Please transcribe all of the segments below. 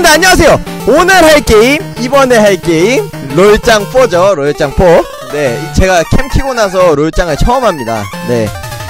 여러분들 안녕하세요 오늘 할 게임 이번에 할 게임 롤짱 4죠 롤짱 4 네, 제가 캠 키고 나서 롤짱을 처음 합니다. 네,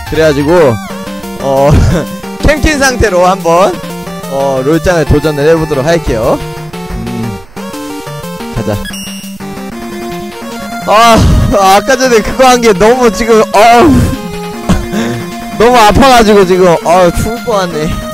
그래가지고 어, 캠 킨 상태로 한번 어, 롤짱을 도전을 해보도록 할게요. 음, 가자. 아, 아까 전에 그거 한 게 너무 지금 어 너무 아파가지고 지금 어 죽을 뻔했네.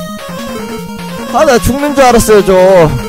아, 나 죽는 줄 알았어요, 저.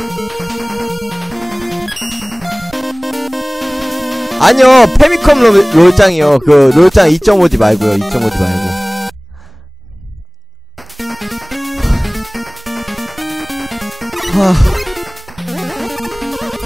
아니요 페미컴 롤, 롤짱이요 그 롤짱 2.5D 말고요 2.5D 말고 하...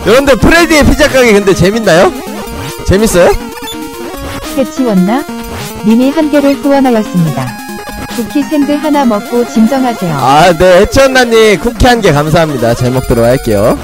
여러분들 프레디의 피자 가게 근데 재밌나요? 재밌어요? 해치웠나? 님이 한 개를 후원하였습니다. 쿠키 샌드 하나 먹고 진정하세요. 아 네 해치원나님 쿠키 한 개 감사합니다. 잘 먹도록 할게요.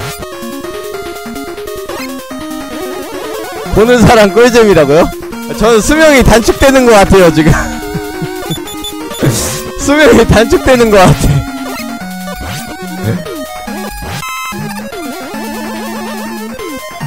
보는 사람 꿀잼이라고요? 저는 수명이 단축되는 것 같아요 지금. 수명이 단축되는 것 같아.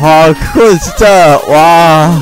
와 그거 진짜 와.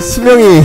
수명이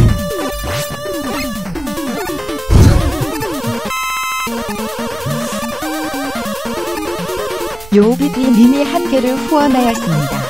요비디 님이 한 개를 후원하였습니다.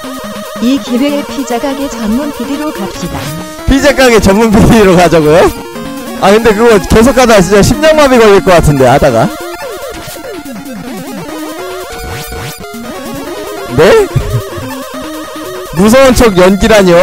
이 기회에 피자 가게 전문 PD로 갑시다. 피자 가게 전문 PD로 가자고요? 아 근데 그거 계속 가다 진짜 심장마비 걸릴 것 같은데 하다가 네? 무서운 척 연기라뇨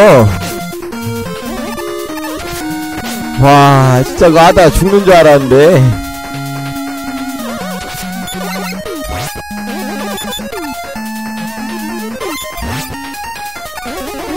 와 진짜 그거 하다가 죽는 줄 알았는데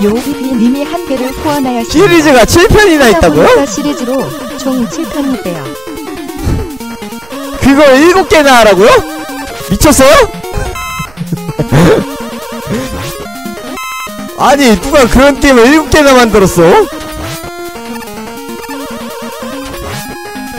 요비디 님이 한 개를 후원하였습니다. 시리즈가 7편이나 있다고요? 시리즈로 총 7편이대요. 그거 7개나 하라고요? 미쳤어요? 아니 누가 그런 게임을 7개나 만들었어?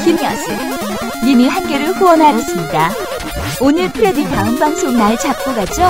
김여수 님이 한 개를 후원하였습니다. 오늘 프레디 다음 방송 날 잡고 가죠?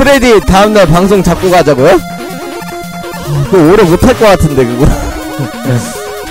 프레디 다음날 방송 잡고 가자고요? 아, 그거 오래 못할 것 같은데 그거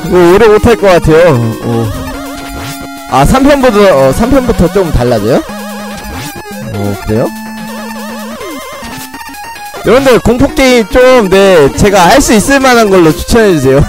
그거 오래 못할 것 같아요 어. 아 3편부터 어, 3편부터 좀 달라져요? 어 그래요? 여러분들 공포게임 좀 네 제가 할 수 있을 만한 걸로 추천해주세요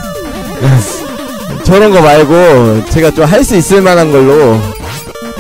저런 거 말고 제가 좀 할 수 있을 만한 걸로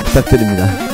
부탁드립니다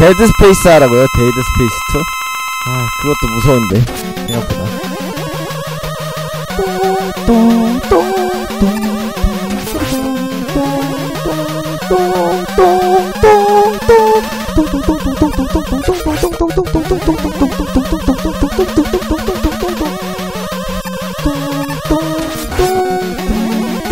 데드 스페이스 하라고요? 데드 스페이스 2? 아, 그것도 무서운데.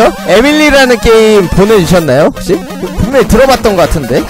에밀리요? 에밀리라는 게임 보내주셨나요? 혹시? 분명히 들어봤던 것 같은데?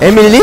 에밀리?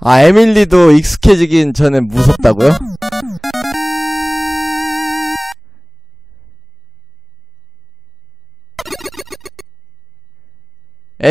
아, 에밀리도 익숙해지긴 전에 무섭다고요?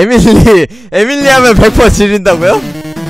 에밀리, 에밀리 하면 100% 지린다고요?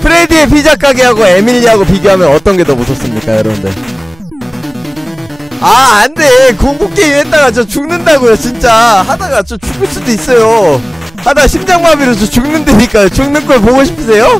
프레디의 피자 가게하고 에밀리하고 비교하면 어떤 게 더 무섭습니까, 여러분들? 아, 안 돼. 공포게임 했다가 저 죽는다고요, 진짜. 하다가 저 죽을 수도 있어요. 하다가 심장마비로 저 죽는다니까요. 죽는 걸 보고 싶으세요?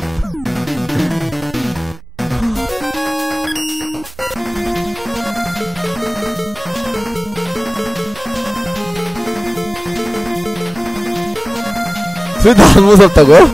둘다 안 무섭다고요?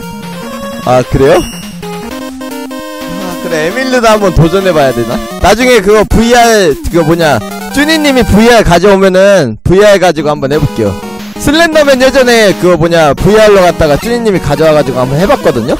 아 그래요? 아 그래 에밀리도 한번 도전해봐야 되나? 나중에 그거 VR 그거 뭐냐 쭈니님이 VR 가져오면은 VR 가지고 한번 해볼게요 슬렌더맨 예전에 그거 뭐냐 VR로 갔다가 쭈니님이 가져와가지고 한번 해봤거든요?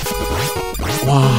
와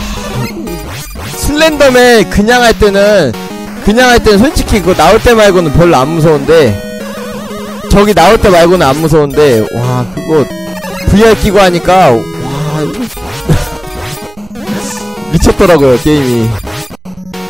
슬렌더맨 그냥 할 때는 그냥 할 때는 솔직히 그거 나올 때 말고는 별로 안 무서운데 저기 나올 때 말고는 안 무서운데 와 그거 VR 끼고 하니까 와. 미쳤더라고요 게임이.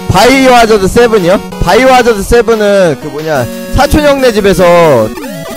바이오 하자드 7이요? 바이오 하자드 7은 그 뭐냐 사촌 형네 집에서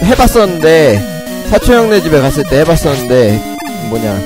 해봤었는데 사촌 형네 집에 갔을 때 해봤었는데 뭐냐.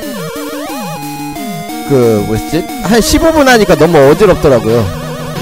그 뭐였지? 한 15분 하니까 너무 어지럽더라고요.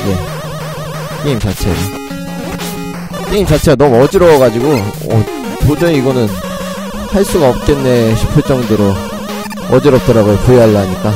예. 게임 자체 게임 자체가 너무 어지러워가지고 어, 도저히 이거는 할 수가 없겠네 싶을 정도로 어지럽더라고요 VR로 하니까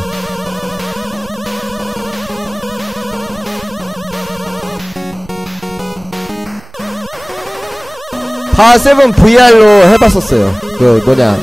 다 세븐 VR로 해봤었어요. 그 뭐냐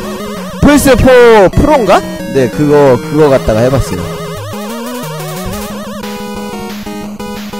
플스4 프로인가? 네 그거 그거 갖다가 해봤어요.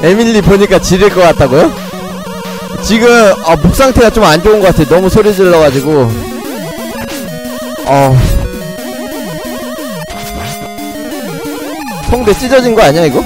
에밀리 보니까 지릴 것 같다고요? 지금 아, 목 상태가 좀 안 좋은 것 같아. 너무 소리 질러가지고 어 성대 찢어진 거 아니야 이거?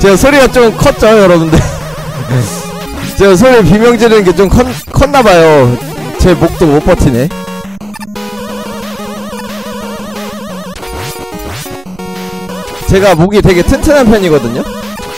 제가 소리가 좀 컸죠 여러분들. 제가 소리 비명 지르는 게 좀 컸나봐요. 제 목도 못 버티네. 제가 목이 되게 튼튼한 편이거든요?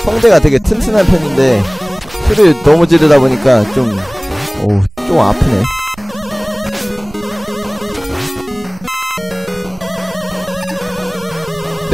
성대가 되게 튼튼한 편인데, 소리 너무 지르다 보니까 좀, 어우, 좀 아프네.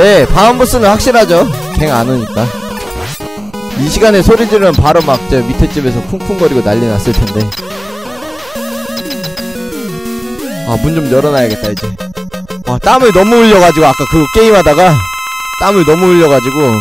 네, 다음 보스는 확실하죠. 갱 안 오니까. 이 시간에 소리 지르면 바로 막 저 밑에 집에서 쿵쿵거리고 난리 났을 텐데. 아, 문 좀 열어놔야겠다, 이제. 아, 땀을 너무 흘려가지고, 아까 그 게임하다가, 땀을 너무 흘려가지고.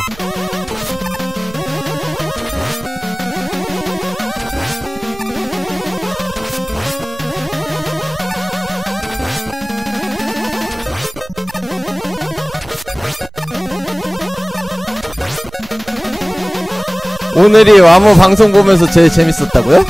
오늘이 와모 방송 보면서 제일 재밌었다고요?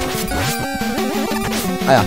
아야.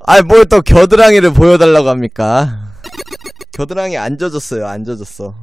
아이 뭘 또 겨드랑이를 보여달라고 합니까? 겨드랑이 안 젖었어요 안 젖었어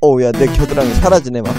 어우 야내 겨드랑이 사라지네 막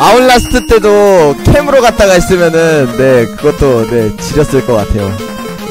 아웃라스트 때도 cam으로 갔다가 있으면은 네 그것도 네 지렸을 것 같아요.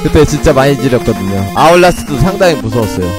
그때 진짜 많이 지렸거든요. 아웃라스트도 상당히 무서웠어요.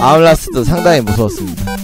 아웃라스트도 상당히 무서웠습니다.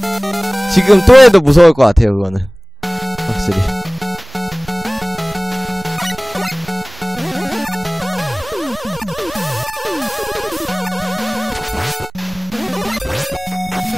지금 또 해도 무서울 것 같아요 그거는. 확실히.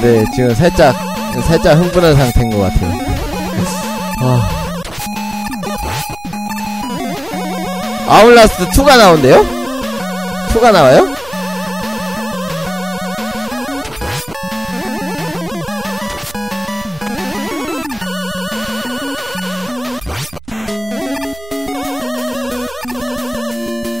네 지금 살짝 살짝 흥분한 상태인 것 같아요. 아. 아웃라스트 2가 나온대요? 2가 나와요?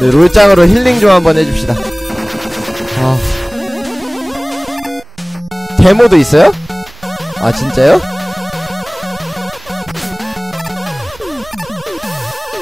네, 롤짱으로 힐링 좀 한번 해줍시다. 아. 데모도 있어요? 아 진짜요?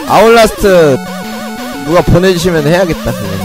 아웃라스트 누가 보내주시면 해야겠다 그거는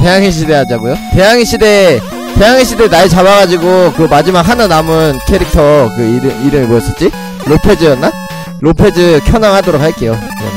대항해 시대 하자고요? 대항해 시대 대항해 시대 날 잡아가지고 그 마지막 하나 남은 캐릭터 그 이름 이름이 뭐였었지? 로페즈였나? 로페즈 켠왕하도록 할게요. 그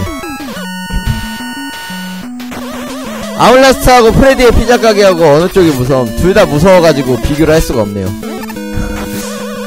아웃라스트하고 프레디의 피자 가게하고 어느 쪽이 무서움? 둘 다 무서워가지고 비교를 할 수가 없네요.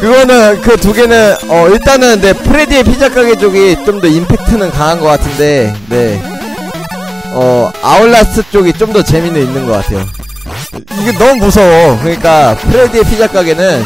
그거는 그 두 개는 어 일단은 네 프레디의 피자 가게 쪽이 좀 더 임팩트는 강한 것 같은데 네. 어 아웃라스트 쪽이 좀 더 재미는 있는 것 같아요. 이게 너무 무서워. 그러니까 프레디의 피자 가게는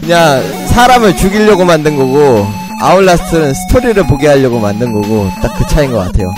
그냥 사람을 죽이려고 만든 거고 아웃라스트는 스토리를 보게 하려고 만든 거고 딱 그 차이인 것 같아요.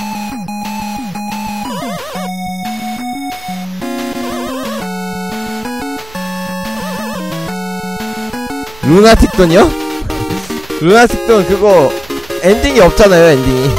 루나틱돈이요? 루나틱돈 그거 엔딩이 없잖아요 엔딩이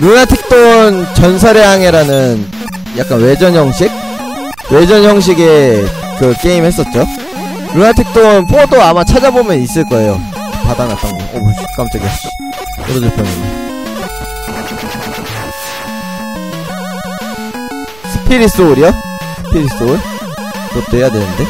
루나틱돈 전설의 항해라는 약간 외전 형식? 외전 형식의 그 게임 했었죠. 루나틱돈 4도 아마 찾아보면 있을 거예요. 받아놨던 거. 어, 씨, 깜짝이야. 씨. 떨어질 뻔했네. 스피릿 소울이요? 스피릿 소울? 그것도 해야 되는데.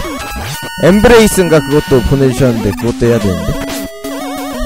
엠브레이스인가 그것도 보내주셨는데 그것도 해야 되는데.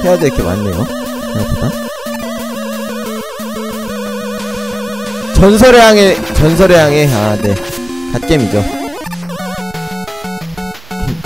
해야 될 게 많네요. 생각보다. 전설의 항해, 전설의 항해, 아, 네. 갓겜이죠.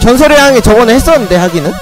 전설의 항해 저번에 했었는데, 하기는.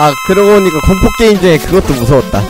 아, 그러고 보니까 공포게임 중에 그것도 무서웠다.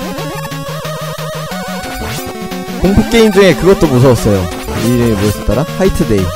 공포게임 중에 그것도 무서웠어요. 이름이 뭐였더라? 화이트데이.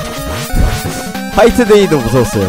화이트데이도 무서웠어요.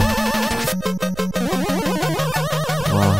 와.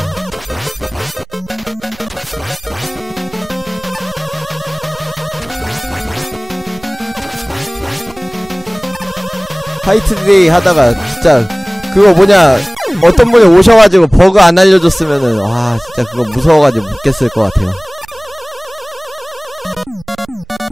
화이트데이 하다가 진짜 그거 뭐냐 어떤 분이 오셔가지고 버그 안 알려줬으면은 와 진짜 그거 무서워가지고 못 깼을 것 같아요.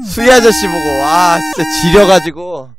수희 아저씨 보고 와 진짜 지려가지고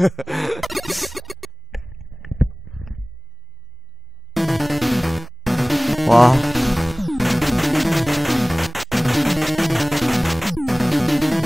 와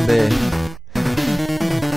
네.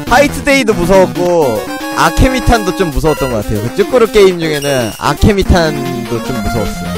화이트데이도 무서웠고 아케미탄도 좀 무서웠던 것 같아요. 그 쭈꾸루 게임 중에는 아케미탄도 좀 무서웠어요.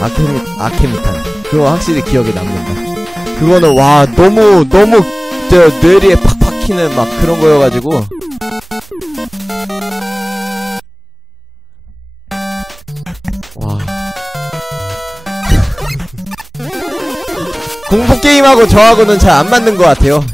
아케미 아케미탄 그거 확실히 기억에 남는다. 그거는 와 너무 너무 저 뇌리에 팍 박히는 막 그런 거여가지고 와 공포 게임하고 저하고는 잘 안 맞는 것 같아요.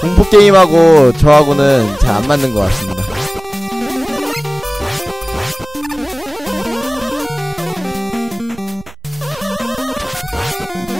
공포 게임하고 저하고는 잘 안 맞는 것 같습니다.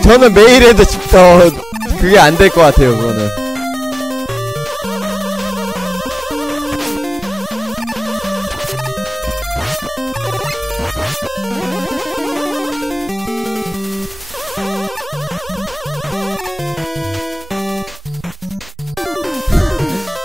저는 매일 해도 진짜 그게 안 될 것 같아요, 그거는.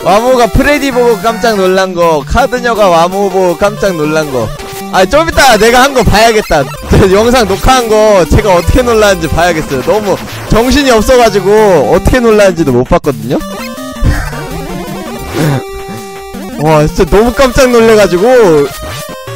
와모가 프레디 보고 깜짝 놀란 거, 카드녀가 와모 보고 깜짝 놀란 거. 아, 좀 이따 내가 한 거 봐야겠다. 저 영상 녹화한 거 제가 어떻게 놀랐는지 봐야겠어요. 너무 정신이 없어가지고 어떻게 놀랐는지도 못 봤거든요? 와, 진짜 너무 깜짝 놀래가지고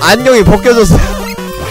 안경이 벗겨졌어.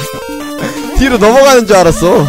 뒤로 넘어가는 줄 알았어.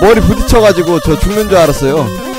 머리 부딪혀가지고 저 죽는 줄 알았어요.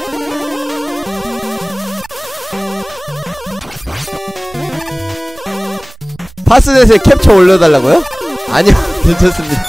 파스넷에 캡처 올려달라고요? 아니요, 괜찮습니다.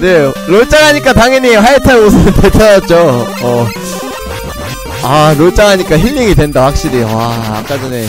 네, 롤짱 하니까 당연히 하이탈 옷은 괜찮았죠. 어. 아, 롤짱 하니까 힐링이 된다, 확실히. 와, 아까 전에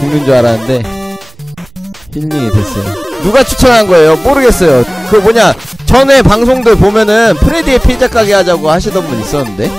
죽는 줄 알았는데, 힐링이 됐어요. 누가 추천한 거예요? 모르겠어요. 그 뭐냐, 전에 방송들 보면은 프레디의 피자 가게 하자고 하시던 분 있었는데,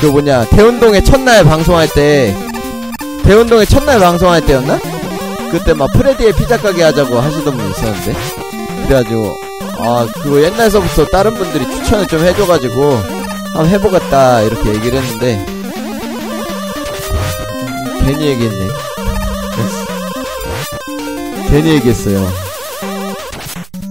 그 뭐냐, 대운동의 첫날 방송할 때, 대운동의 첫날 방송할 때였나? 그때 막 프레디의 피자 가게 하자고 하시던 분 있었는데, 그래가지고, 아, 그거 옛날서부터 다른 분들이 추천을 좀 해줘가지고, 한번 해보겠다, 이렇게 얘기를 했는데, 괜히 얘기했네. 괜히 얘기했어요.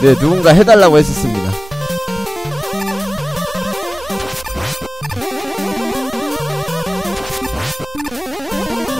네, 누군가 해달라고 했었습니다.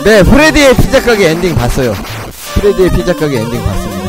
네, 프레디의 피자 가게 엔딩 봤어요. 프레디의 피자 가게 엔딩 봤습니다.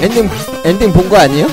엔딩 엔딩 본 거 아니에요?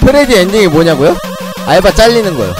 프레디 엔딩이 뭐냐고요? 알바 잘리는 거요.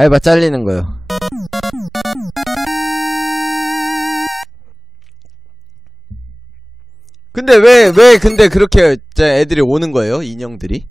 알바 잘리는 거요. 근데 왜, 왜 근데 그렇게 애들이 오는 거예요? 인형들이?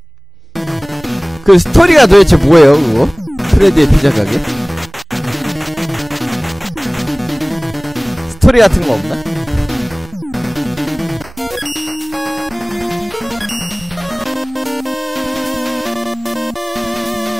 그 스토리가 도대체 뭐예요, 그거? 프레디의 피자 가게? 스토리 같은 거 없나?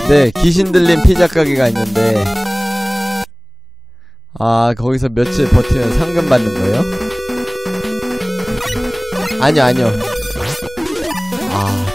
네, 귀신 들린 피자 가게가 있는데, 아, 거기서 며칠 버티면 상금 받는 거예요? 아니요, 아니요. 아.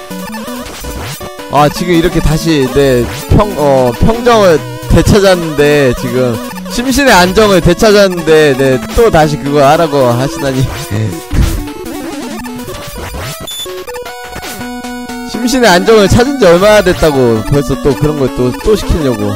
아, 지금 이렇게 다시, 네, 평, 어, 평정을 되찾았는데, 지금, 심신의 안정을 되찾았는데, 네, 또 다시 그거 하라고 하시다니. 심신의 안정을 찾은 지 얼마나 됐다고, 벌써 또 그런 걸 또, 또 시키려고.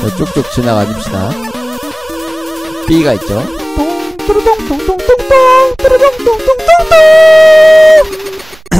자, 쭉쭉 지나가 줍시다. B가 있죠.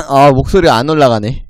아, 목소리 안 올라가네.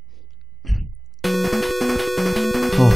어.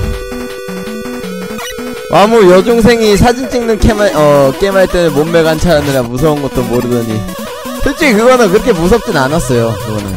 와무 여중생이 사진 찍는 캠할, 어, 게임 할 때는 몸매 관찰하느라 무서운 것도 모르더니. 솔직히 그거는 그렇게 무섭진 않았어요, 그거는.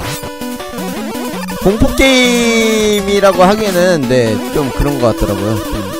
공포 게임이라고 하기에는, 네, 좀 그런 것 같더라고요. 좀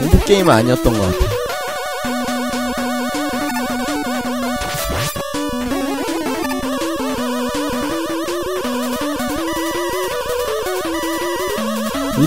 공포 게임은 아니었던 것 같아요.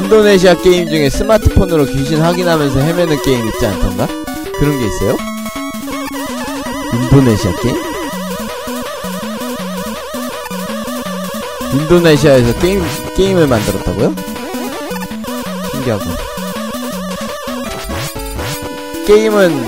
인도네시아 게임 중에 스마트폰으로 귀신 확인하면서 헤매는 게임 있지 않던가? 그런 게 있어요? 인도네시아 게임? 인도네시아에서 게임, 게임을 만들었다고요? 신기하고. 게임은,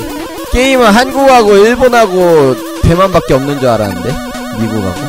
게임은 한국하고 일본하고 대만밖에 없는 줄 알았는데? 미국하고.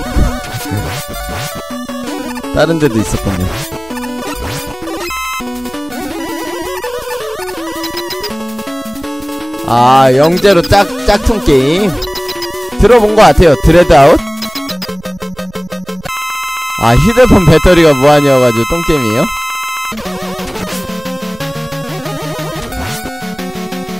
다른 데도 있었군요. 아, 영재로 짝, 짝퉁 게임. 들어본 것 같아요. 드레드아웃? 아, 휴대폰 배터리가 무한이어가지고 똥게임이에요?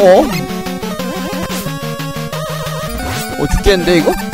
어? 어, 죽겠는데, 이거?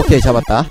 오케이, 잡았다.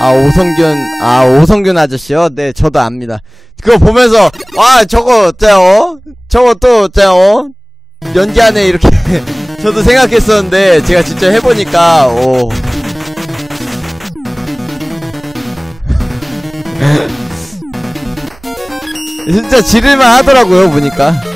아, 오성균, 아, 오성균 아저씨요? 네, 저도 압니다. 그거 보면서, 와, 저거, 짜, 어? 저거 또, 짜, 어? 연기하네, 이렇게. 저도 생각했었는데, 제가 진짜 해보니까, 오. 진짜 지를만 하더라고요, 보니까.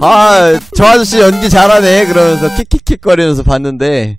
아, 저 아저씨 연기 잘하네. 그러면서 킥킥킥 거리면서 봤는데,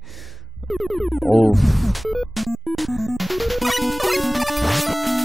어우.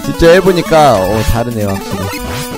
진짜 해보니까, 어, 다르네요, 확실히.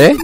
네?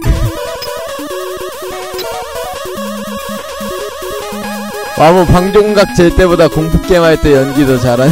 와뭐 방종각 질 때보다 공포게임 할 때 연기 더 잘하네.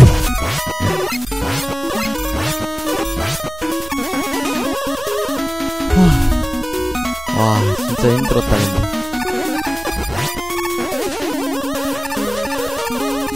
하, 와 진짜 힘들었다 근데.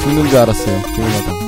죽는 줄 알았어요. 게임하다가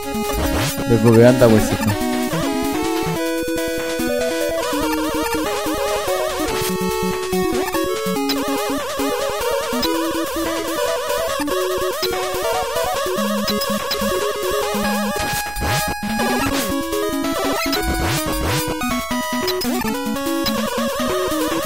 근데 그거 왜 한다고 했을까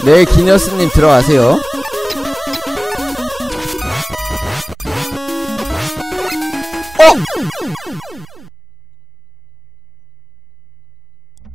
네, 기녀스님 들어가세요. 어!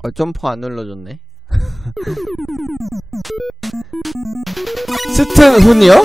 어, 점프 안 눌러줬네. 스튼 훈이요?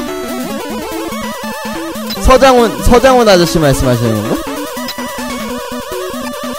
서장훈, 서장훈 아저씨 말씀하시는 건가?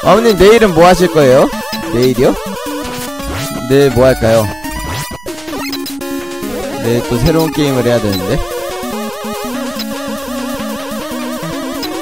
아버님, 내일은 뭐 하실 거예요? 내일이요? 네, 뭐 할까요? 네, 또 새로운 게임을 해야 되는데.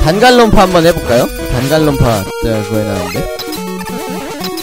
단갈론파 한번 해볼까요? 단갈론파 제가 그거 해놨는데.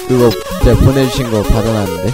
그거 제가 보내주신 거 받아놨는데.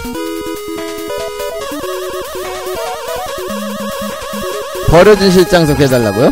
버려진 실장석 해달라고요?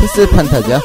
테스 판타지야?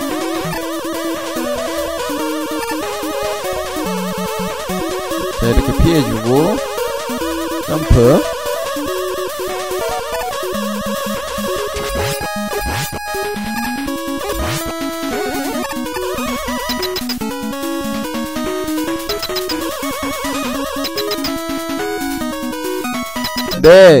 네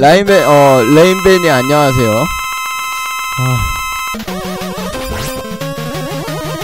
라인벤 어 레인벤이 안녕하세요. 아.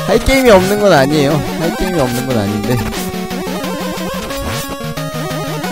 할 게임이 없는 건 아니에요. 할 게임이 없는 건 아닌데.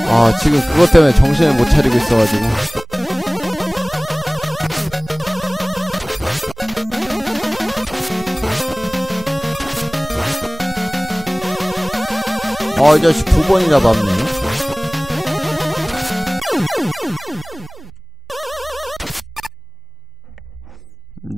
아 지금 그것 때문에 정신을 못 차리고 있어가지고. 아 이 자식 두 번이나 밟네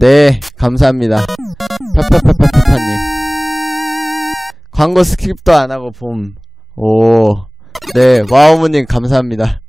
네 감사합니다. 파파파파파파님. 광고 스킵도 안 하고 봄. 오, 네, 와우무님 감사합니다.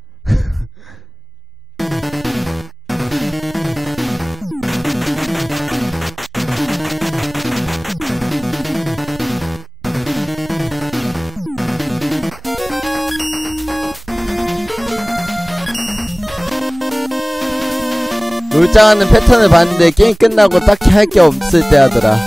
롤짱하는 패턴을 봤는데 게임 끝나고 딱히 할 게 없을 때 하더라.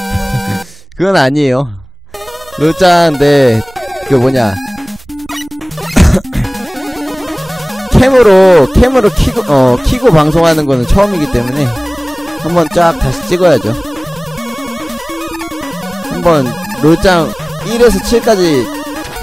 그건 아니에요. 롤짱인데 그 뭐냐 캠으로 캠으로 키고 어 키고 방송하는 거는 처음이기 때문에 한번 쫙 다시 찍어야죠. 한번 롤짱 1에서 7까지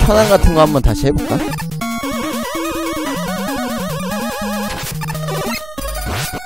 현황 같은 거 한번 다시 해볼까?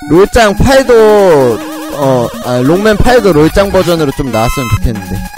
롤짱 8도 어, 아, 롱맨 8도 롤짱 버전으로 좀 나왔으면 좋겠는데.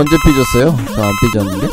언제 삐졌어요? 저 안 삐졌는데?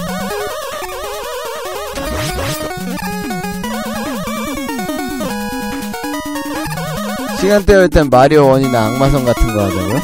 시간대일 땐 마리오 원이나 악마성 같은 거 하자고요?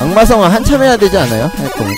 악마성은 한참 해야 되지 않아요? 할 거면?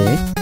오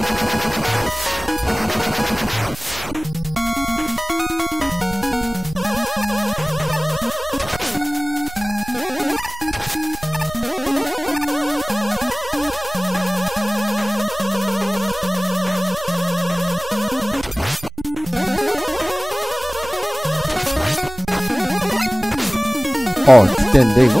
어, 죽겠는데, 이거?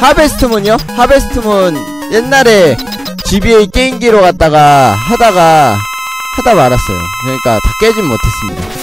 하베스트문요? 하베스트문 옛날에 GBA 게임기로 갔다가 하다가 하다 말았어요. 그러니까 다 깨진 못했습니다.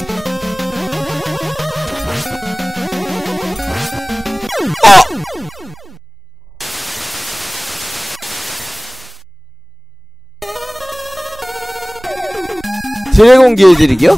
드래곤 기회드리기요?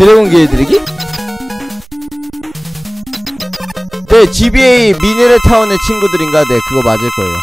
드래곤 기회드리기? 네, GBA 미네랄 타운의 친구들인가? 네, 그거 맞을 거예요.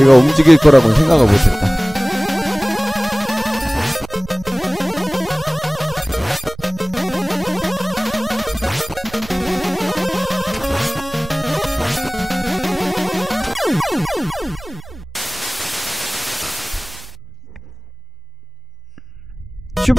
얘가 움직일 거라고는 생각을 못했다.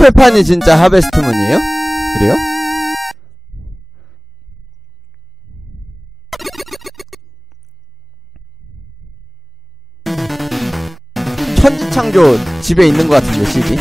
슈페판이 진짜 하베스트문이에요? 그래요? 천지창조 집에 있는 것 같은데 CD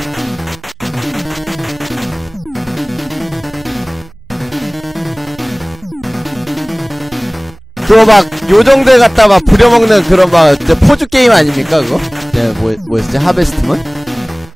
그거 막 요정들 갖다 막 부려먹는 그런 막 포즈 게임 아닙니까 그거? 네, 뭐, 뭐였지? 하베스트문?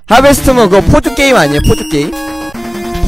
하베스트문 그거 포즈 게임 아니에요? 포즈 게임?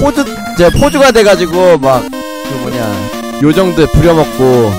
포즈 이제 포즈가 돼가지고 막 그 뭐냐 요정들 부려먹고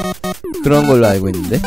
그런 걸로 알고 있는데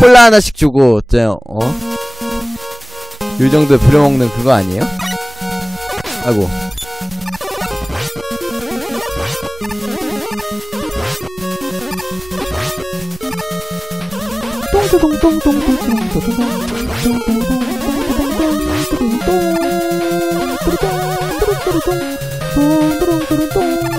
콜라 하나씩 주고 이제 어 요정들 부려먹는 그거 아니에요? 아이고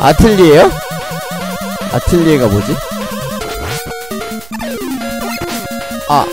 아틀리에요? 아틀리에가 뭐지? 아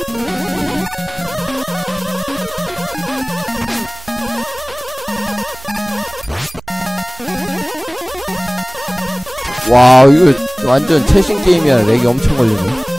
와, 이거 완전 최신 게임이야. 렉이 엄청 걸리네.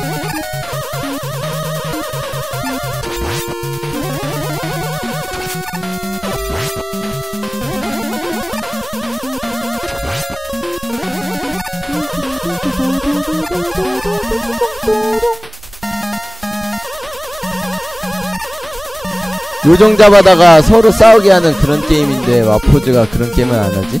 요정 잡아다가 서로 싸우게 하는 그런 게임인데 와포즈가 그런 게임을 안 하지?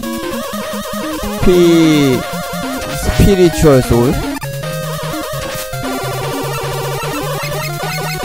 스피 스피리추얼 소울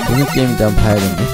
무슨 게임인지 한번 봐야겠네.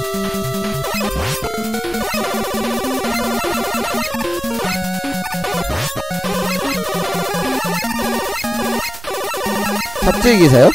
삽질 기사요?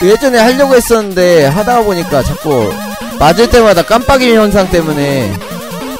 그 예전에 하려고 했었는데 하다가 보니까 자꾸 맞을 때마다 깜빡임 현상 때문에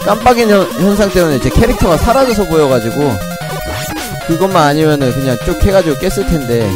깜빡임 현, 현상 때문에 제 캐릭터가 사라져서 보여가지고 그것만 아니면은 그냥 쭉 해가지고 깼을 텐데.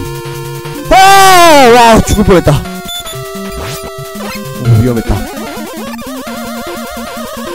아! 와 죽을 뻔했다. 오 위험했다.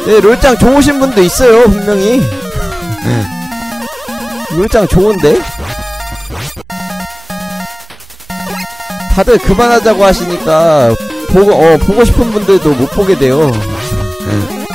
네 롤짱 좋으신 분도 있어요 분명히. 네. 롤짱 좋은데? 다들 그만하자고 하시니까 보고 어 보고 싶은 분들도 못 보게 돼요. 네.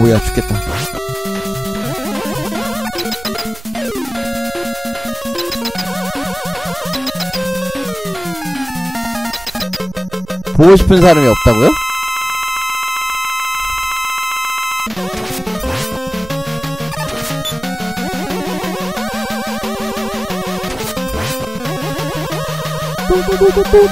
오야 죽겠다. 보고 싶은 사람이 없다고요?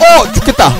어 죽겠다.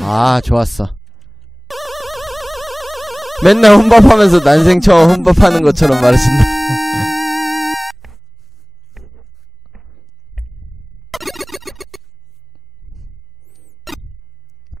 아 좋았어 맨날 혼밥하면서 난생 처음 혼밥하는 것처럼 말하신다.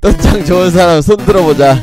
또짱 좋은 사람 손 들어보자.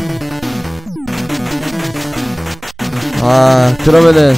아 그러면은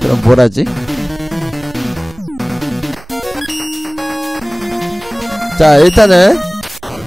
그럼 뭐라지? 자 일단은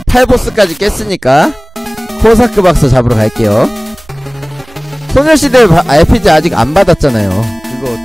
8보스까지 깼으니까 코사크 박사 잡으러 갈게요 소녀시대 바- RPG 아직 안 받았잖아요. 이거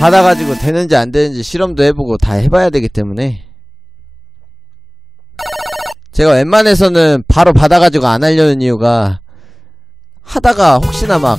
받아가지고 되는지 안 되는지 실험도 해보고 다 해봐야 되기 때문에. 제가 웬만해서는 바로 받아가지고 안 하려는 이유가 하다가 혹시나 막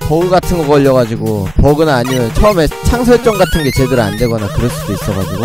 버그 같은 거 걸려가지고 버그나 아니면 처음에 창 설정 같은 게 제대로 안 되거나 그럴 수도 있어가지고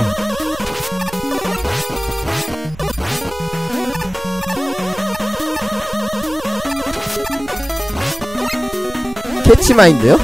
캐치마인드요?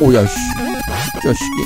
오야 씨. 자식이.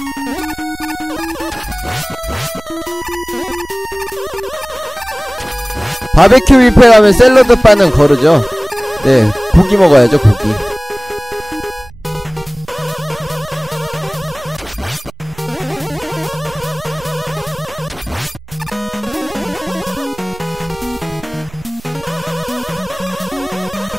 바베큐 뷔페 가면 샐러드 바는 거르죠? 네 고기 먹어야죠 고기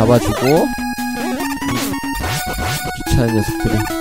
잡아주고 귀찮은 녀석들이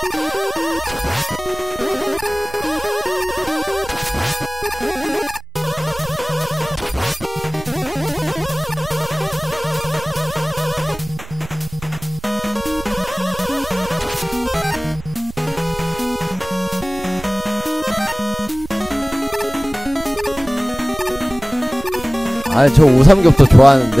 아, 저 오삼겹도 좋아하는데.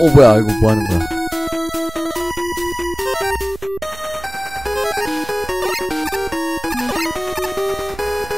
어, 뭐야, 이거 뭐 하는 거야.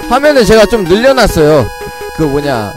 화면을 제가 좀 늘려놨어요. 그 뭐냐.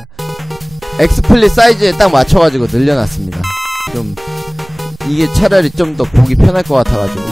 XSplit 사이즈에 딱 맞춰가지고 늘려놨습니다. 좀, 이게 차라리 좀 더 보기 편할 것 같아가지고.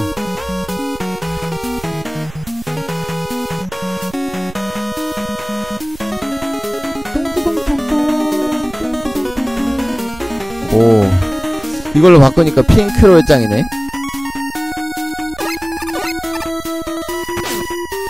이걸로 바꾸니까 핑크로 짱이네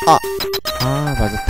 아! 아 맞았다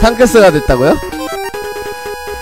상크스가 됐다고요?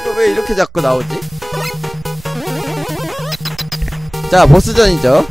이거 왜 이렇게 자꾸 나오지? 자 보스전이죠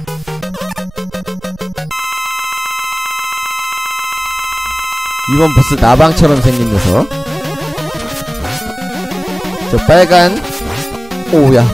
이번 보스 나방처럼 생긴 녀석 저 빨간 오우야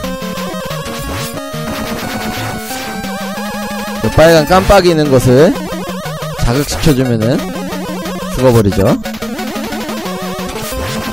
저 빨간 깜빡이는 것을 자극시켜주면은 죽어버리죠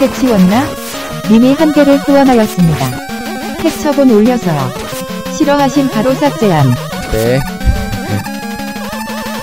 해치웠나? 님이 한 개를 후원하였습니다. 해처본 올려서요. 싫어하신 바로 삭제함. 네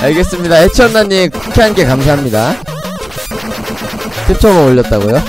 알겠습니다 해치언나님 쿠키 한 개 감사합니다 캡처만 올렸다고요?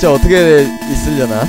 진짜 어떻게 있으려나?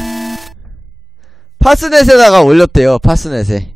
파스넷에다가 올렸대요 파스넷에.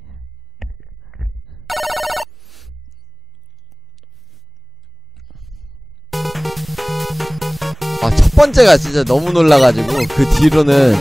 아 첫번째가 진짜 너무 놀라가지고 그 뒤로는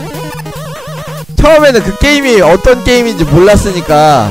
처음에는 그 게임이 어떤 게임인지 몰랐으니까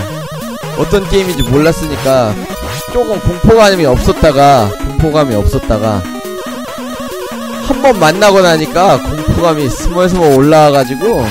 어떤 게임인지 몰랐으니까 조금 공포감이 없었다가 공포감이 없었다가 한 번 만나고 나니까 공포감이 스멀스멀 올라와가지고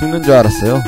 죽는 줄 알았어요.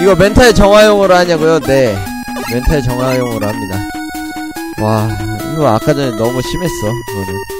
이거 멘탈 정화용으로 하냐고요? 네. 멘탈 정화용으로 합니다. 와, 이거 아까 전에 너무 심했어, 그거는.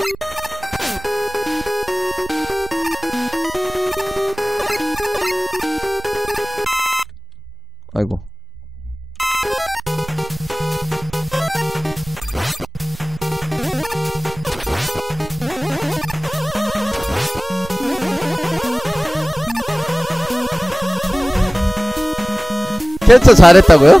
캡처 잘했다고요?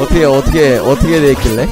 어떻게 어떻게 어떻게 돼 있길래?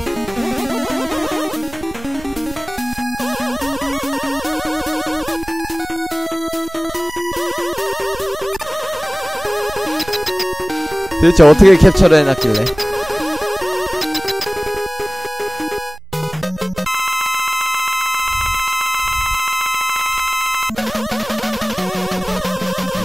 도대체 어떻게 캡처를 해놨길래?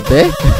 네?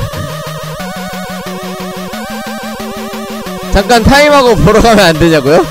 잠깐 타임하고 보러 가면 안 되냐고요?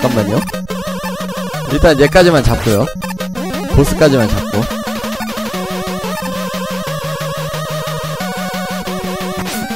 잠깐만요. 일단 얘까지만 잡고요. 보스까지만 잡고.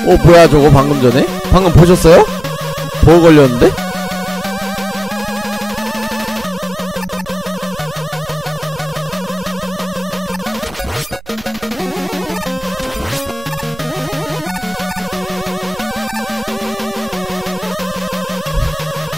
어, 뭐야, 저거 방금 전에? 방금 보셨어요? 보호 걸렸는데?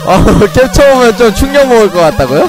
어, 캡처 오면 좀 충격 먹을 것 같다고요?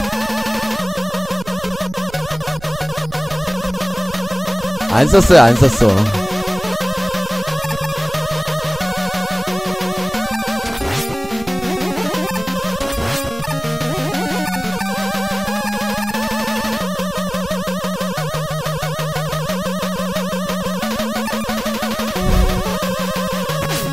안 썼어요, 안 썼어.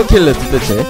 어떻길래 도대체?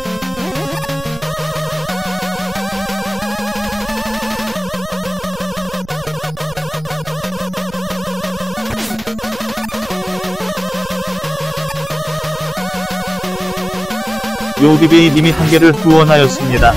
요비베이님이 한 개를 후원하였습니다.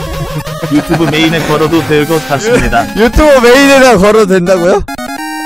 유튜브 메인에 걸어도 될 것 같습니다. 유튜브 메인에다 걸어도 된다고요?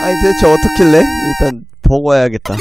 아니 대체 어떻길래? 일단 보고 와야겠다.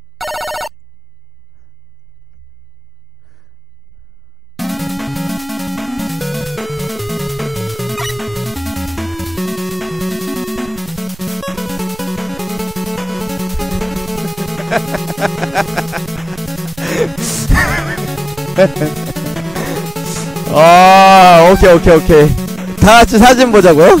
오케이 오케이 다 같이 사진 보자고요?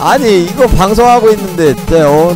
아니 이거 방송하고 있는데 네, 어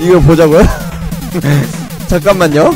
이거 보자고요? 잠깐만요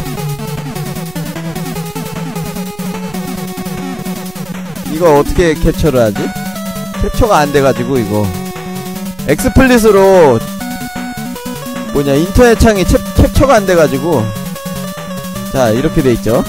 이거 어떻게 캡처를 하지? 캡처가 안 돼가지고 이거 엑스플릿으로 뭐냐 인터넷 창이 캡, 캡처가 안 돼가지고 자 이렇게 돼 있죠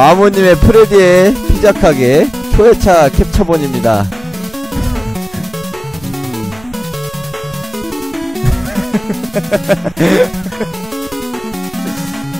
마모님의 프레디의 피자 가게 초회차 캡처본입니다.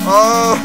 아.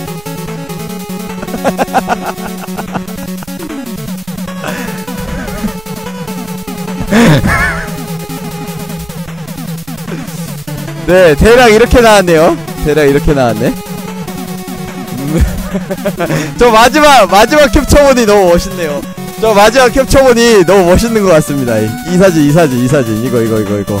네, 대략 이렇게 나왔네요. 대략 이렇게 나왔네. 저 마지막, 마지막 캡처본이 너무 멋있네요. 저 마지막 캡처본이 너무 멋있는 것 같습니다. 이, 사진, 이 사진, 이 사진. 이거, 이거, 이거, 이거.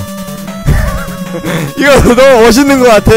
이거 너무 멋있는 것 같아.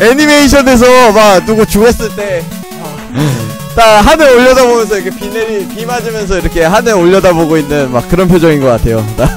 애니메이션에서 막 누구 죽었을 때. 아. 딱 하늘 올려다보면서 이렇게 비 내리, 비 맞으면서 이렇게 하늘 올려다보고 있는 막 그런 표정인 것 같아요. 나-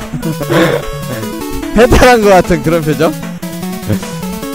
해탈한 것 같은 그런 표정?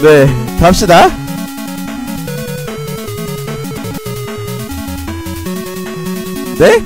네, 갑시다. 네?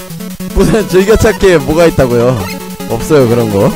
무슨 즐겨찾기에 뭐가 있다고요? 없어요, 그런 거.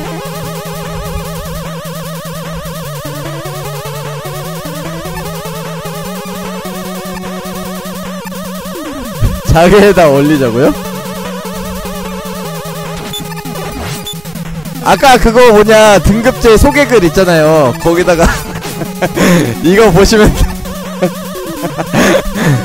자기에다 올리자고요? 아까 그거 뭐냐 등급제 소개글 있잖아요 거기다가 이거 보시면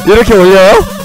이렇게 올려요?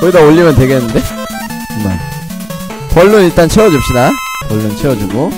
거기다 올리면 되겠는데? 벌룬 일단 채워줍시다 벌룬 채워주고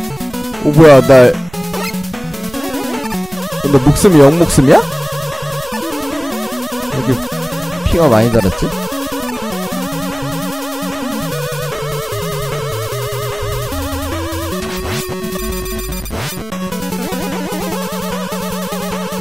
오 뭐야 나 너 목숨이 영 목숨이야? 여기 피가 많이 달았지?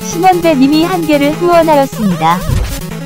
신현배님이 한 개를 후원하였습니다.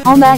어마,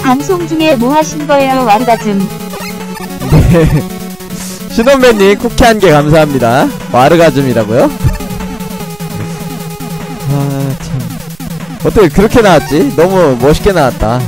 방송 중에 뭐 하신 거예요, 와르다즘? 네. 신원배님 쿠키 한 개 감사합니다. 마르가즘이라고요? 어떻게 그렇게 나왔지? 너무 멋있게 나왔다.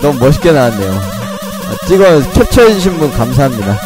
너무 멋있게 나왔네요. 아, 찍어, 캡처해주신 분 감사합니다.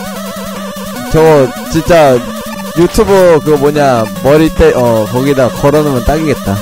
저거, 진짜, 유튜브 그거 뭐냐, 머리대, 어, 거기다 걸어놓으면 딱이겠다.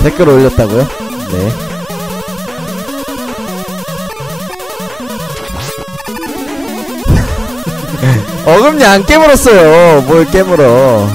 댓글 올렸다고요? 네. 어금니 안 깨물었어요. 뭘 깨물어.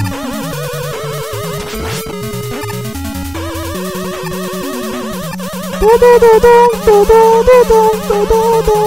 도도도동 도도도동 도도동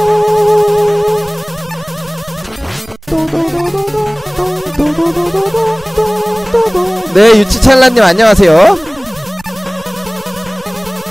네 유치찰라님 안녕하세요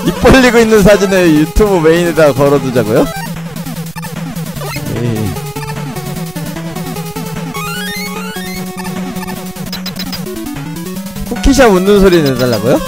입 벌리고 있는 사진을 유튜브 메인에다가 걸어두자고요? 쿠키샵 웃는 소리 내달라고요?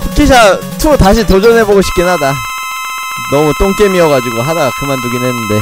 쿠키샵 2 다시 도전해보고 싶긴 하다. 너무 똥게임이어가지고 하다가 그만두긴 했는데.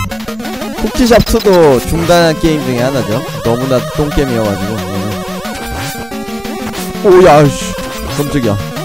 쿠키샵 2도 중단한 게임 중에 하나죠. 너무나 똥게임이어가지고. 오야 씨. 깜짝이야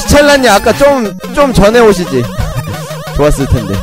유치찰라님 아까 좀 좀 전에 오시지. 좋았을 텐데.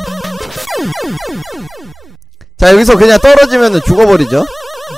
자 여기서 그냥 떨어지면은 죽어버리죠.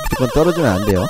무조건 떨어지면 안 돼요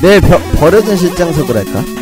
내 벼, 버려진 실장석을할까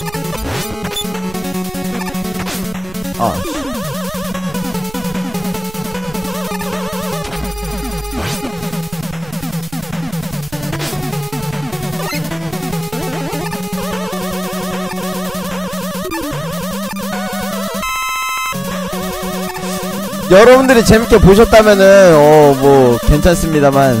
여러분들이 재밌게 보셨다면은 어 뭐 괜찮습니다만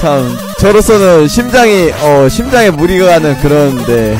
참 저로서는 심장이 어 심장에 무리가 가는 그런데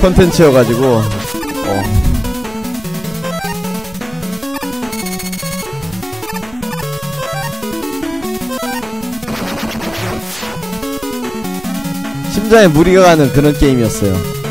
컨텐츠여가지고 어 심장에 무리가 가는 그런 게임이었어요.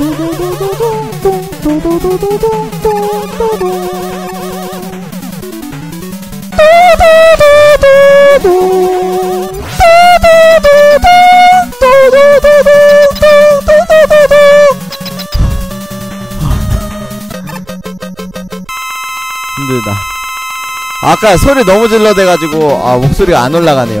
아까 소리 너무 질러대가지고 아 목소리가 안 올라가네요.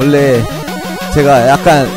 원래 제가 약간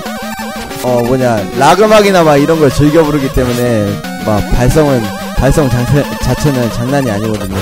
어 뭐냐 락 음악이나 막 이런 걸 즐겨 부르기 때문에 막 발성은 발성 자체, 자체는 장난이 아니거든요.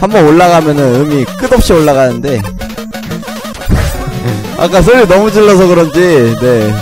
한번 올라가면은 음이 끝없이 올라가는데 아까 소리 너무 질러서 그런지 네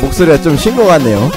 목소리가 좀 쉰 것 같네요.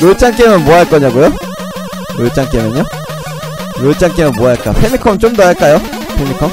롤짱 게임은 뭐 할 거냐고요? 롤짱 게임은요? 롤짱 게임은 뭐 할까? 패미컴 좀 더 할까요? 패미컴?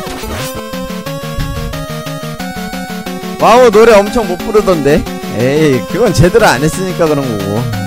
와우 노래 엄청 못 부르던데 에이 그건 제대로 안 했으니까 그런 거고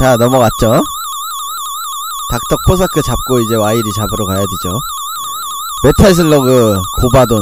자 넘어갔죠 닥터 코사크 잡고 이제 와이리 잡으러 가야 되죠 메탈 슬러그 고바돈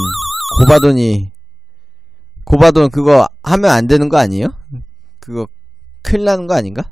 고바돈이 고바돈 그거 하면 안 되는 거 아니에요? 그거 큰일 나는 거 아닌가?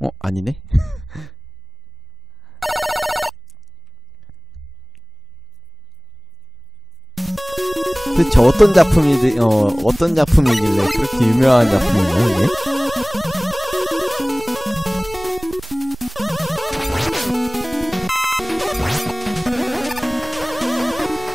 어 아니네 대체 어떤 작품이지 어 어떤 작품이길래 그렇게 유명한 작품이냐 이게?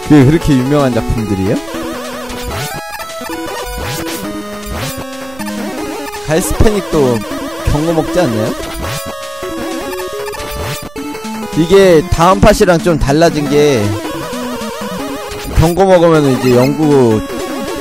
그게 그렇게 유명한 작품들이에요? 갈스패닉도 경고 먹지 않나요? 이게 다음 팟이랑 좀 달라진 게 경고 먹으면 이제 연구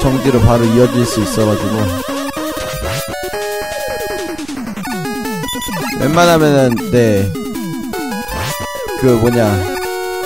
정지로 바로 이어질 수 있어가지고. 웬만하면은 네. 그 뭐냐.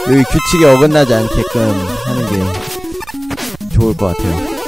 여기 규칙에 어긋나지 않게끔 하는 게 좋을 것 같아요.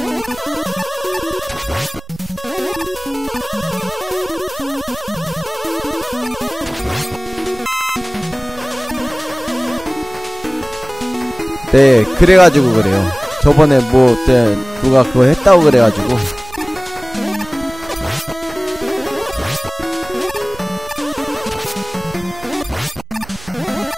네, 그래가지고 그래요. 저번에 뭐, 네, 누가 그거 했다고 그래가지고.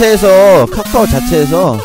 자체에서 카카오 자체에서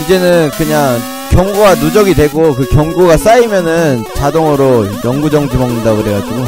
이제는 그냥 경고가 누적이 되고 그 경고가 쌓이면은 자동으로 영구 정지 먹는다 그래가지고.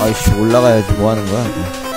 아이씨 올라가야지 뭐 하는 거야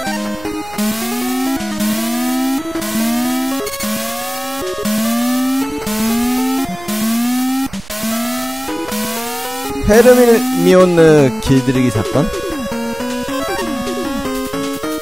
헤르미온느 길들이기 사건?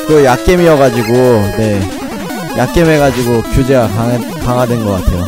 그 약겜이어가지고 네. 약겜 해가지고 규제가 강화, 강화된 것 같아요.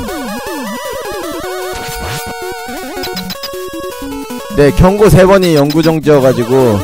네 경고 세 번이 영구정지여가지고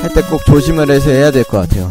할 때 꼭 조심을 해서 해야 될 것 같아요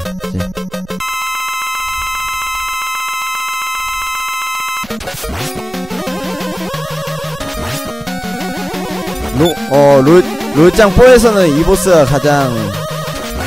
어, 롤, 롤짱 4에서는 이 보스가 가장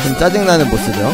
좀 짜증나는 보스죠.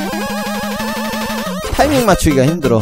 타이밍 맞추기가 힘들어.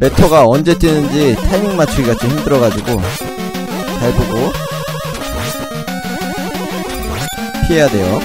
메터가 언제 뛰는지 타이밍 맞추기가 좀 힘들어가지고 잘 보고 피해야 돼요.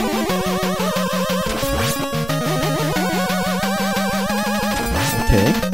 오케이.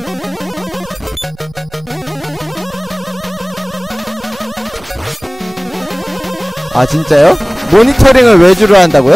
아 진짜요? 모니터링을 외주로 한다고요?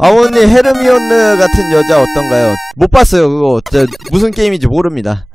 아버님 헤르미온느 같은 여자 어떤가요? 못 봤어요 그거. 저 무슨 게임인지 모릅니다.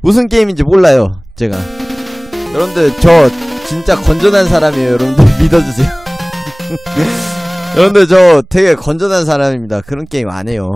무슨 게임인지 몰라요 제가. 여러분들 저 진짜 건전한 사람이에요 여러분들. 믿어주세요. 여러분들 저 되게 건전한 사람입니다. 그런 게임 안 해요.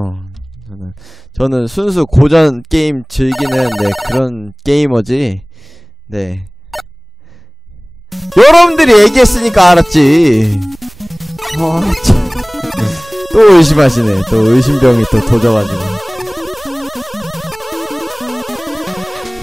저는 저는 순수 고전 게임 즐기는 네 그런 게이머지. 네 여러분들이 얘기했으니까 알았지 아, 참. 또 의심하시네. 또 의심병이 또 도져가지고.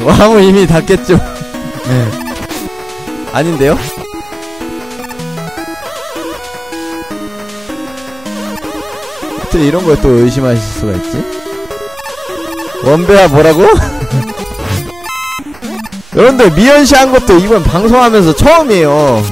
왕은 이미 닫겠죠. 네. 아닌데요? 어떻게 이런 걸 또 의심하실 수가 있지? 원배야 뭐라고? 여러분들 미연씨 한 것도 이번 방송하면서 처음이에요.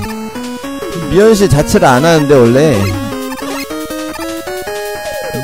미연씨 자체를 안 하는데 원래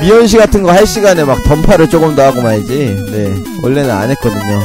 미연씨 같은 거 할 시간에 막 던파를 조금 더 하고 말이지. 네 원래는 안 했거든요.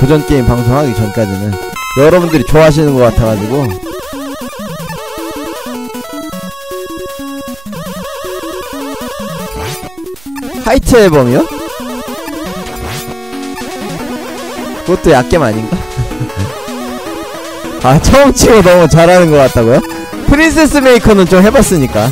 고전 게임 방송하기 전까지는 여러분들이 좋아하시는 것 같아가지고 화이트 앨범이요? 그것도 야겜 아닌가? 아 처음 치고 너무 잘하는 것 같다고요? 프린세스 메이커는 좀 해봤으니까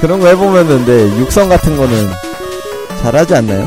그런 거 해보면은 네 육성 같은 거는 잘하지 않나요?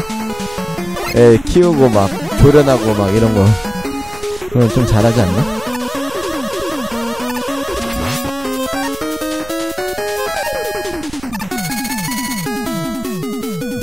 애 키우고 막 조련하고 막 이런 거 그건 좀 잘하지 않나?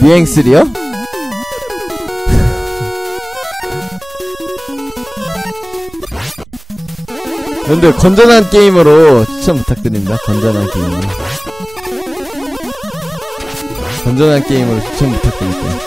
미행3요? 근데 건전한 게임으로 추천 부탁드립니다. 건전한 게임으로. 건전한 게임으로 추천 부탁드릴게요.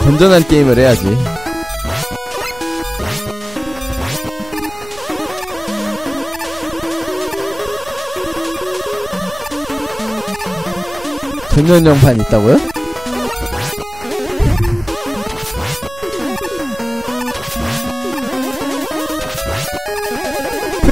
건전한 게임을 해야지. 전연령판 있다고요?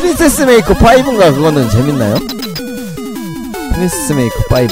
프린세스 메이커 5인가? 그거는 재밌나요? 프린세스 메이커 5?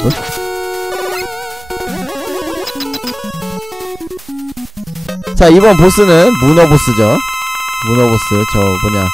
자 이번 보스는 문어 보스죠. 문어 보스. 저 뭐냐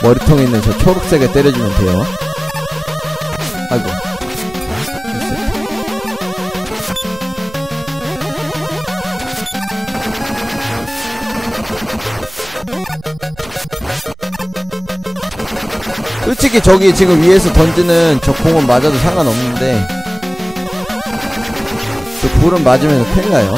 머리통에 있는 저 초록색을 때려주면 돼요. 아이고 솔직히 저기 지금 위에서 던지는 저 공은 맞아도 상관없는데 저 불은 맞으면 큰일 나요.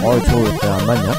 어 저거 왜안 맞냐?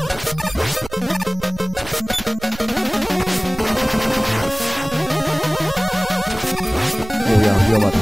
오야 위험하다.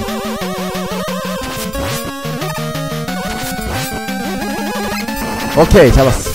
오케이 잡았어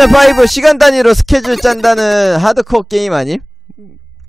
품에5 시간 단위로 스케줄 짠다는 하드코어 게임 아님?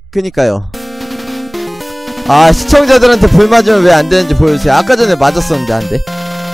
그니까요 아 시청자들한테 불 맞으면 왜 안되는지 보여주세요 아까 전에 맞았었는데 안돼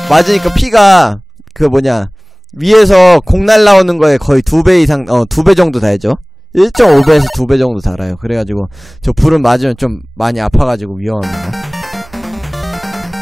맞으니까 피가 그 뭐냐 위에서 공 날라오는 거에 거의 두 배 이상 어 두 배 정도 달죠 1.5배에서 두 배 정도 달아요 그래가지고 저 불은 맞으면 좀 많이 아파가지고 위험합니다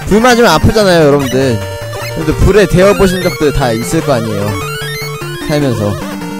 불 맞으면 아프잖아요 여러분들 근데 불에 데워보신 적들 다 있을 거 아니에요 살면서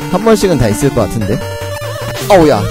한 번씩은 다 있을 것 같은데? 어우야.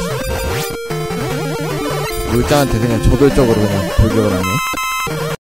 물장한테 그냥 저돌적으로 그냥 돌격을 하네